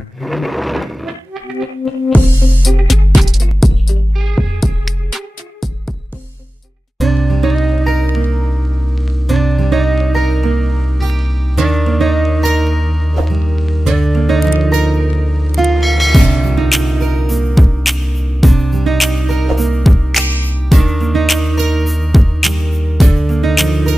Um,